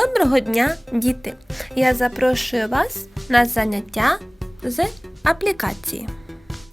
Доброго дня, діти! Я запрошую вас на заняття з аплікації.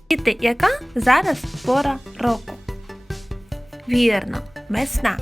Діти, яка зараз пора року? Вірно, весна.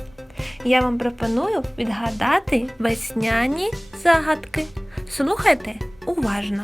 Я вам пропоную відгадати весняні загадки. Слухайте уважно.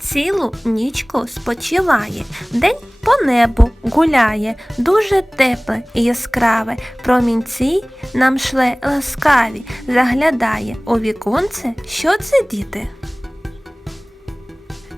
Цілу нічку спочиває, день по небу гуляє, дуже тепле і яскраве. Промінці нам шле ласкаві, заглядає у віконце. Що це, діти?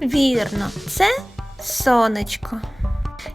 Вірно, це сонечко.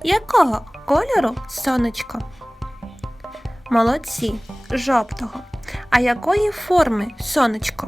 Якого кольору сонечко? Молодці, жовтого. А якої форми сонечко?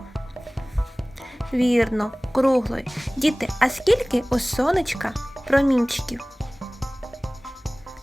Вірно, круглої. Діти, а скільки у сонечка промінчиків?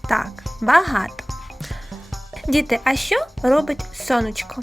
Так, багато. Діти, а що робить сонечко?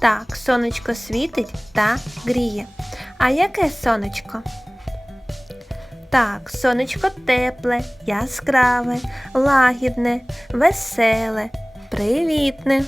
Так, сонечко світить та гріє. А яке сонечко? Так, сонечко тепле, яскраве, лагідне, веселе, привітне.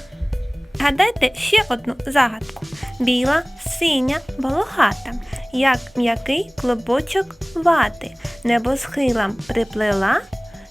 Гадайте ще одну загадку. Біла, синя, волохата, як м'який клубочок вати, небосхилам приплела,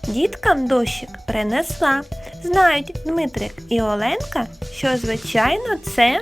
діткам дощик принесла. Знають Дмитрик і Оленка, що звичайно це.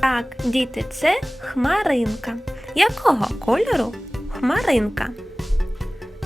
Так, діти, це хмаринка. Якого кольору хмаринка?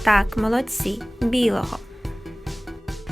Так, молодці, білого.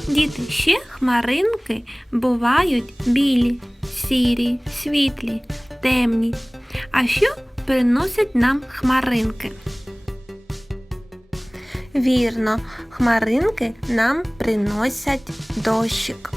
Діти, ще хмаринки бувають білі, сірі, світлі, темні. А що приносять нам хмаринки? Вірно, хмаринки нам приносять дощик.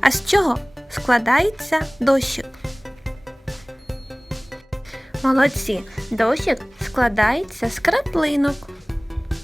А з чого складається дощик? Молодці, дощик складається з краплинок.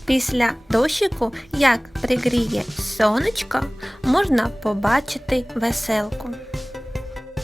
Після дощику, як пригріє сонечко, можна побачити веселку.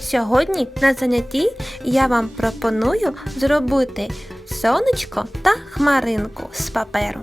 Сьогодні на занятті я вам пропоную зробити сонечко та хмаринку з паперу.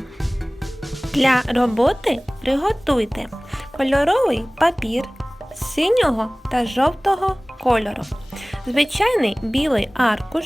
Для роботи приготуйте кольоровий папір синього та жовтого кольору, звичайний білий аркуш,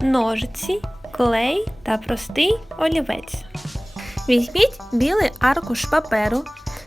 ножиці, клей та простий олівець. Візьміть білий аркуш паперу,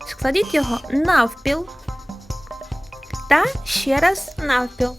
складіть його навпіл та ще раз навпіл.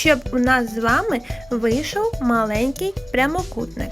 Щоб у нас з вами вийшов маленький прямокутник.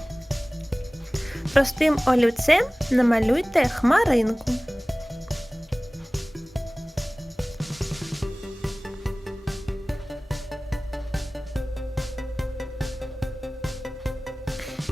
Простим олівцем намалюйте хмаринку.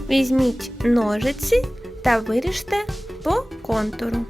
Візьміть ножиці та виріжте по контуру.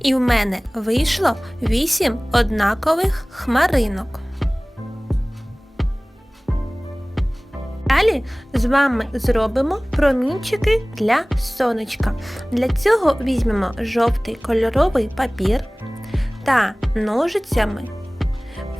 І в мене вийшло 8 однакових хмаринок. Далі з вами зробимо промінчики для сонечка. Для цього візьмемо жовтий кольоровий папір та ножицями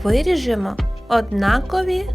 виріжемо однакові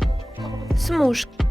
смужки.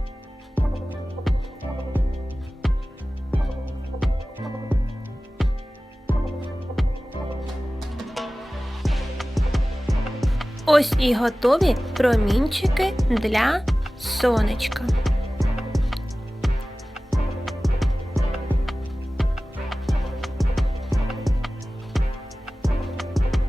Ось і готові промінчики для сонечка.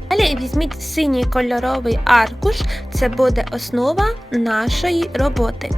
Далі візьміть синій кольоровий аркуш, це буде основа нашої роботи.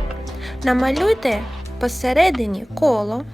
Намалюйте посередині коло.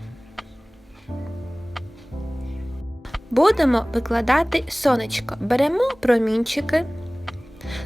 Будемо викладати сонечко. Беремо промінчики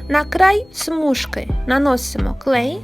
На край смужки наносимо клей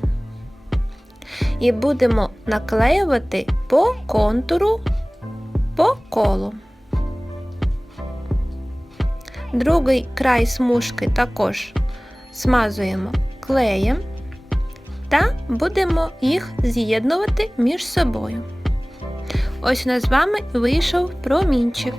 і будемо наклеювати по контуру по колу. Другий край смужки також смазуємо клеєм та будемо їх з'єднувати між собою. Ось у нас з вами вийшов промінчик.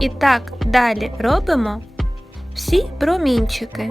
І так далі робимо всі промінчики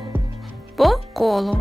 по колу.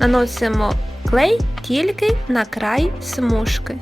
Наносимо клей тільки на край смужки.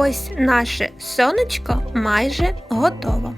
Ось наше сонечко майже готово.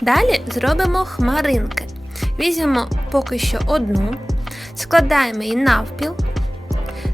Далі зробимо хмаринки. Візьмемо поки що одну, складаємо її навпіл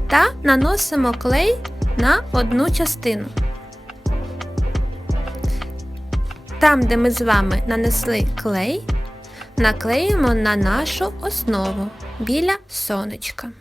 та наносимо клей на одну частину. Там, де ми з вами нанесли клей, наклеїмо на нашу основу біля сонечка.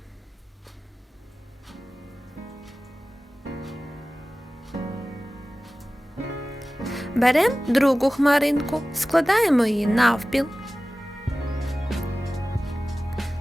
Беремо другу хмаринку, складаємо її навпіл,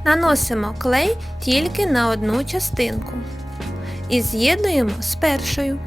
наносимо клей тільки на одну частинку і з'єднуємо з першою.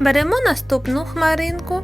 Беремо наступну хмаринку,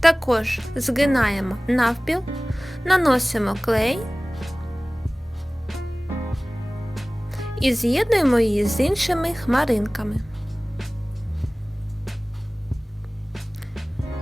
також згинаємо навпіл, наносимо клей і з'єднуємо її з іншими хмаринками.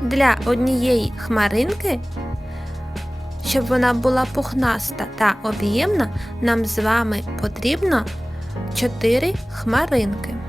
Для однієї хмаринки, щоб вона була пухнаста та об'ємна, нам з вами потрібно 4 хмаринки.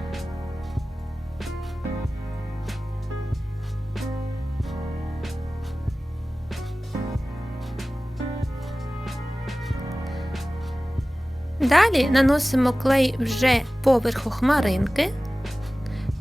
Далі наносимо клей вже поверху хмаринки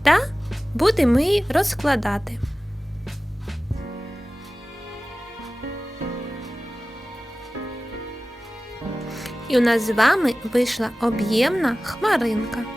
та будемо її розкладати. І у нас з вами вийшла об'ємна хмаринка.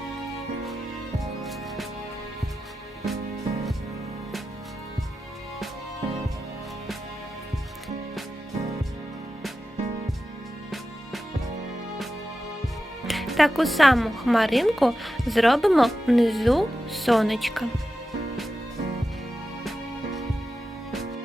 Таку саму хмаринку зробимо внизу сонечка.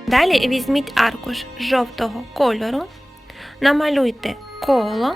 Далі візьміть аркуш жовтого кольору, намалюйте коло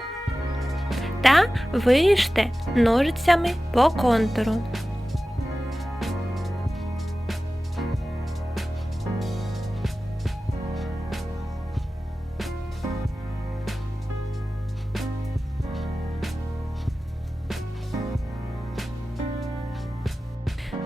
та виріжте ножицями по контуру.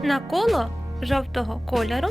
На коло жовтого кольору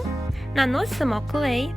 наносимо клей.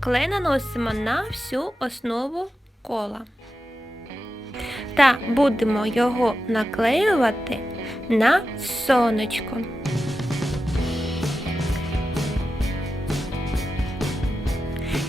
Клей наносимо на всю основу кола. Та будемо його наклеювати на сонечко.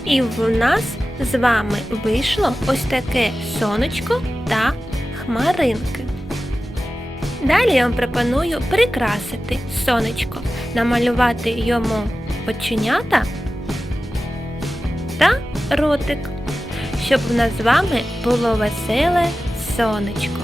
І в нас з вами вийшло ось таке сонечко та хмаринки. Далі я вам пропоную прикрасити сонечко, намалювати йому оченята та ротик, щоб в нас з вами було веселе сонечко.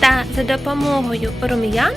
Та за допомогою рум'ян,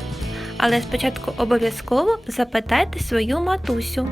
але спочатку обов'язково запитайте свою матусю.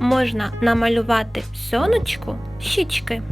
Можна намалювати сонечку щічки.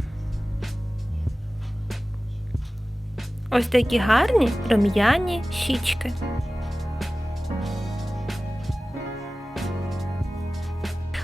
Ось такі гарні рум'яні щічки.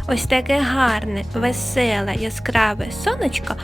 ось таке гарне, веселе, яскраве сонечко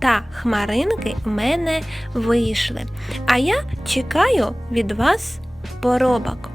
та хмаринки в мене вийшли. А я чекаю від вас поробок.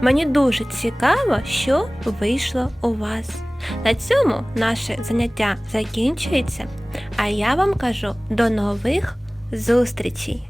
Мені дуже цікаво, що вийшло у вас. На цьому наше заняття закінчується, а я вам кажу до нових зустрічей!